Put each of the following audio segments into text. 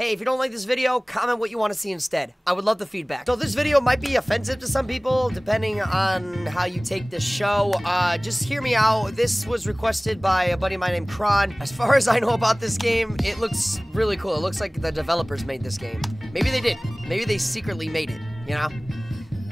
hey, if you don't like this video, comment what you want to see instead. I would love the feedback. So this video might be offensive to some people, depending on how you take this show. Uh, just hear me out. This was requested by a buddy of mine named Kron. As far as I know about this game, it looks really cool. It looks like the developers made this game. Maybe they did. Maybe they secretly made it, you know?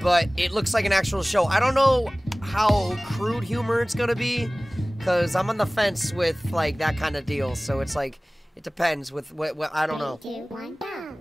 But it looks like an actual show. I don't know how crude humor it's gonna be, because I'm on the fence with, like, that kind of deal. So it's like, it depends with what, what I don't know. Three, two, one, go.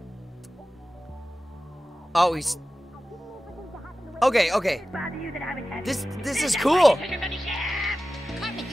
Oh, he's... Okay, okay. This, this is cool. Cartman, you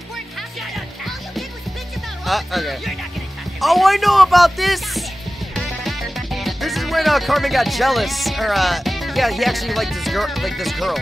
weren't happy. All you did was bitch about Uh, okay. You're not gonna touch it. Oh, I know about this! This is when uh, Cartman got jealous, or uh, yeah, he actually liked this girl, like this girl.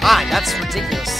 God, that's ridiculous.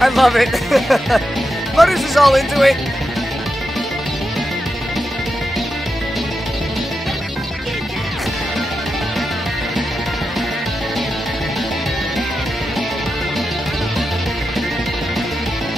I love it. Butters is all into it.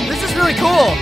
This is really cool.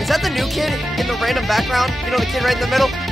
Is that the new kid in the random background? You know, the kid right in the middle?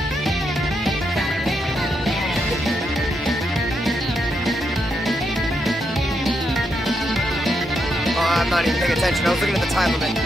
I'm not even paying attention. I was looking at the time limit.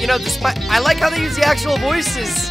You know, despite I like how they use the actual voices,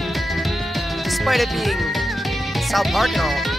despite it being South Park and all.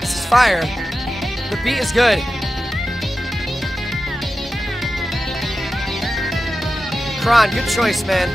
This is fire. The beat is good. Kron, good choice, man.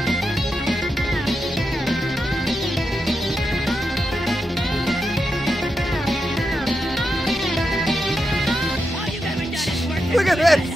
Look at this.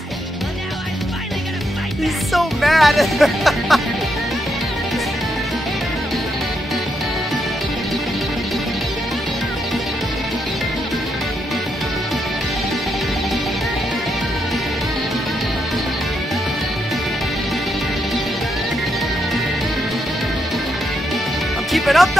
He's so mad.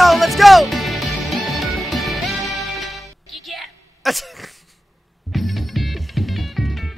keeping up though. Let's go.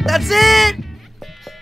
That's it!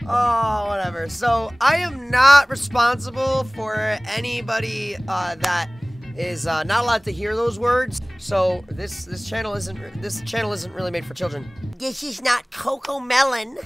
Oh, whatever. So, I am not responsible for anybody uh, that is uh, not allowed to hear those words. So, this this channel isn't this channel isn't really made for children. This is not Cocomelon.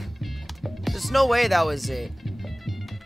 There's no way that was it.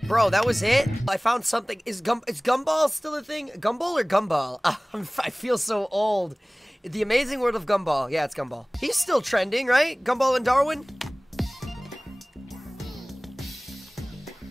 Bro, that was it? I found something. Is gum is Gumball still a thing? Gumball or Gumball? I feel so old. The Amazing World of Gumball. Yeah, it's Gumball. He's still trending, right? Gumball and Darwin?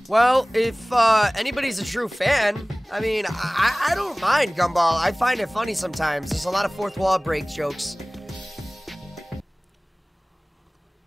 Well, if uh, anybody's a true fan, I mean, I, I don't mind Gumball. I find it funny sometimes. There's a lot of fourth wall break jokes.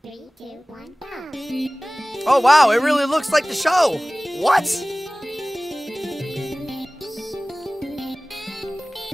Three, two, one, go. Oh, wow, it really looks like the show. What?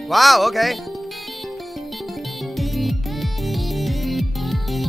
Wow, okay.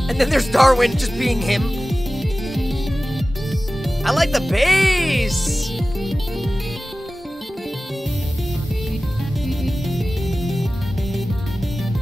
And then there's Darwin just being him. I like the bass.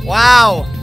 Wow.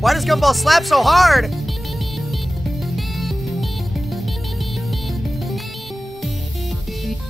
Why does Gumball slap so hard?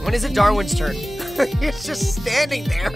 When is it Darwin's turn? He's just standing there.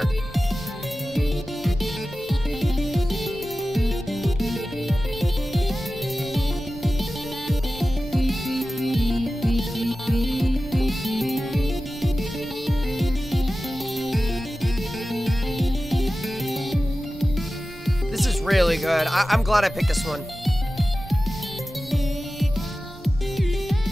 Good. I- I'm glad I picked this one.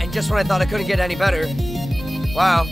And just when I thought I couldn't get any better. Wow.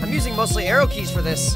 I'm using mostly arrow keys for this.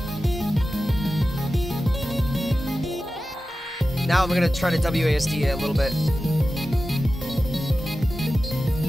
Now I'm gonna try to WASD a little bit.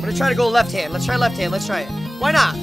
Gonna try to go left hand. Let's try left hand. Let's try it. Why not?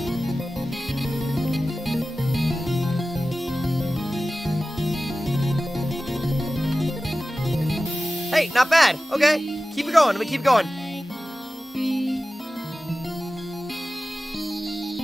Hey, not bad. Okay, keep it going. Let me keep going.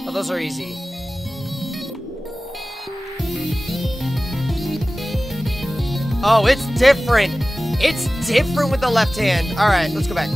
Oh, those are easy. Oh, it's different. It's different with the left hand. All right, let's go back.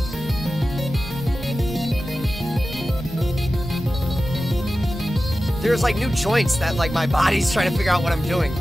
There's like new joints that like my body's trying to figure out what I'm doing.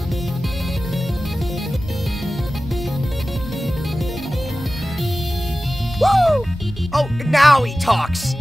Woo! Oh, now he talks.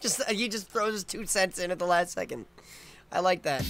just uh, he just throws his two cents in at the last second. I like that.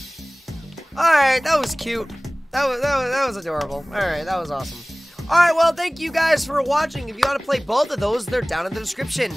All right, that was cute. That was that was that was adorable. All right, that was awesome. All right, well, thank you guys for watching. If you want to play both of those, they're down in the description.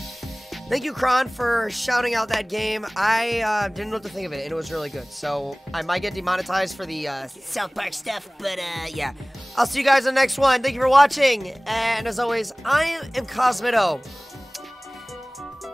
Thank you, Kron, for shouting out that game. I uh, didn't know what to think of it, and it was really good. So I might get demonetized for the uh, South Park stuff, but uh, yeah. I'll see you guys in the next one. Thank you for watching. And as always, I am Cosmitto.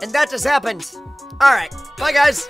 And that just happened. All right. Bye, guys.